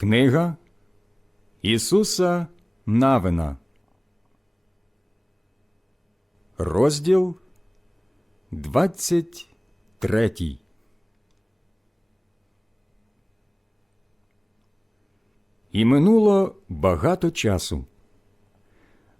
Книга Ісуса Навина, розділ 23. І минуло багато часу.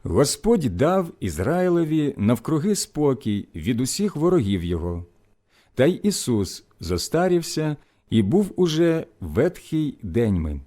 Господь дав Ізраїлеві навкруги спокій від усіх ворогів його. Та й Ісус зостарівся і був уже ветхий деньми.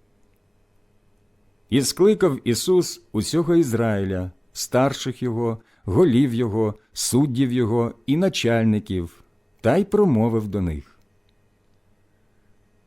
І скликав Ісус усього Ізраїля, старших його, голів його, суддів його і начальників, та й промовив до них.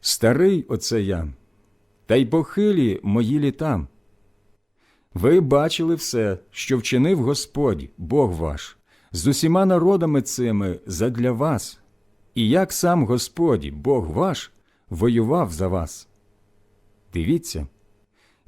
Старий оце я, та й похилі мої літа. Ви бачили все, що вчинив Господь, Бог ваш, з усіма народами цими задля вас, і як сам Господь, Бог ваш, воював за вас. Дивіться,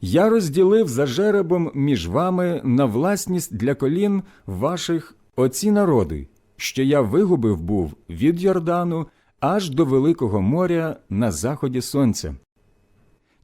я розділив за жеребом між вами на власність для колін ваших оці народи, що я вигубив був від Йордану аж до Великого моря на заході сонця.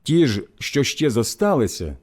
Ті ж, що ще зосталися,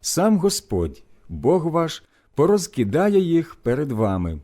сам Господь, Бог ваш, порозкидає їх перед вами,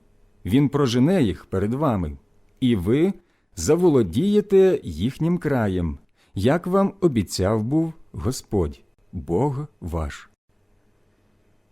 Він прожене їх перед вами, і ви заволодієте їхнім краєм, як вам обіцяв був Господь, Бог ваш.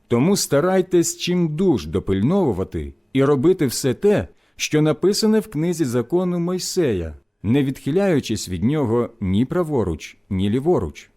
Тому старайтесь чим дуж допильновувати і робити все те, що написане в книзі закону Мойсея, не відхиляючись від нього ні праворуч, ні ліворуч.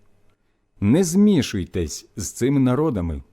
Не змішуйтесь з цими народами,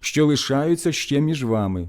що лишаються ще між вами.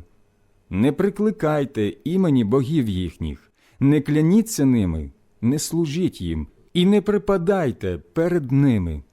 Не прикликайте імені богів їхніх, не кляніться ними, не служіть їм і не припадайте перед ними.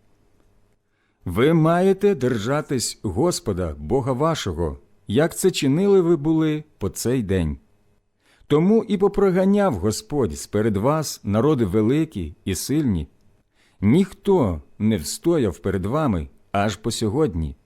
Ви маєте держатись Господа, Бога вашого, як це чинили ви були по цей день. Тому і попроганяв Господь сперед вас народи великі і сильні. Ніхто не встояв перед вами аж по сьогодні.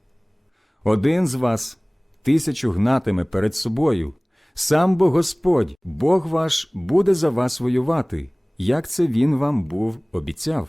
Один з вас тисячу гнатиме перед собою, сам бо Господь, Бог ваш, буде за вас воювати, як це він вам був обіцяв.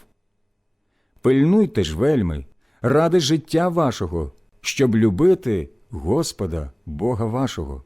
Пильнуйте ж вельми, ради життя вашого, щоб любити Господа, Бога вашого.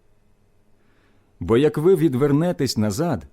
Бо як ви відвернетесь назад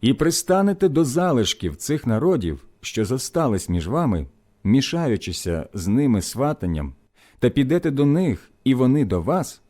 і пристанете до залишків цих народів, що зостались між вами, мішаючися з ними сватанням, та підете до них, і вони до вас,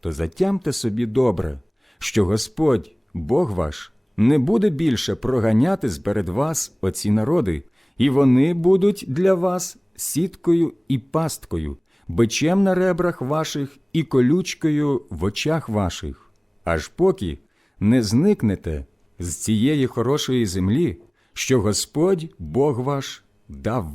то затямте собі добре, що Господь, Бог ваш, не буде більше проганяти зперед вас оці народи, і вони будуть для вас сіткою і пасткою, бичем на ребрах ваших і колючкою в очах ваших, аж поки не зникнете з цієї хорошої землі, що Господь Бог ваш дав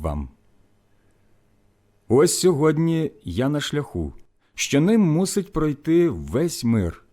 вам. Ось сьогодні я на шляху, що ним мусить пройти весь мир.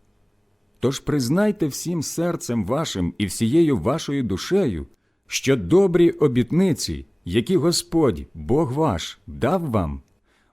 Тож признайте всім серцем вашим і всією вашою душею, що добрі обітниці, які Господь, Бог ваш, дав вам,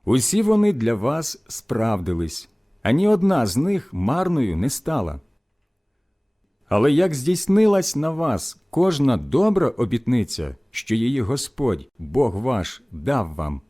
усі вони для вас справдились, ані одна з них марною не стала. Але як здійснилась на вас кожна добра обітниця, що її Господь, Бог ваш, дав вам,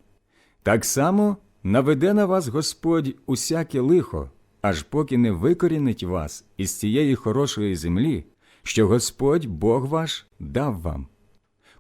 так само наведе на вас Господь усяке лихо, аж поки не викорінить вас із цієї хорошої землі, що Господь Бог ваш дав вам.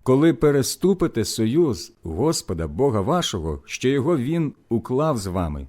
Коли переступите союз Господа Бога вашого, що його Він уклав з вами,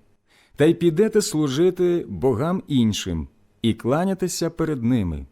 та й підете служити богам іншим і кланятися перед ними.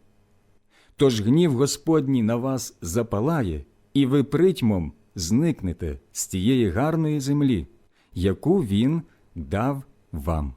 Тож гнів Господній на вас запалає, і ви притьмом зникнете з тієї гарної землі, яку він дав вам.